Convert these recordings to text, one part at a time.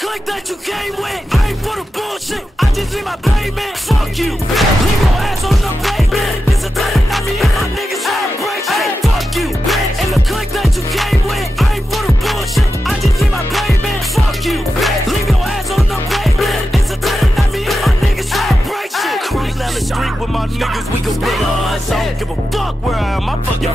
clique that you came with. I ain't for the bullshit, I just need my payment. Fuck you, bitch. Leave your ass on the pavement. It's a time not me and my niggas tryna break shit. Fuck you, bitch. And the clique that you came with. I ain't for the bullshit, I just need my payment. Fuck you, bitch. Leave your ass on the pavement. It's a time not me and my niggas tryna break shit. Cruise down the street with my niggas, we gorillas. I don't give a fuck where I am, I fuck your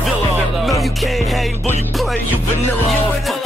villa. No, you can't hang, boy, you play, you vanilla. Fuck the percent of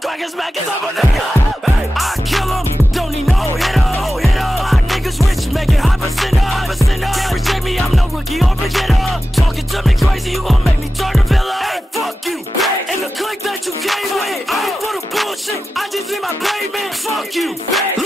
cause I'm a nigga. I kill him, don't need no hitter. No hitter. My niggas rich, make it high percent up. Percent up. Can't reject me, I'm no rookie or beginner. Talking to me crazy, you gon' make me turn the villa. Hey, fuck you, bitch. And the clique that you came with. I ain't for the bullshit, I just need my payment. Fuck you, bitch.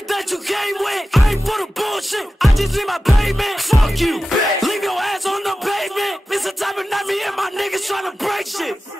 The that you came with. I ain't for the bullshit, I just need my payment. Fuck you, bitch. Leave your ass on the pavement. It's a type of night me and my niggas tryna break shit.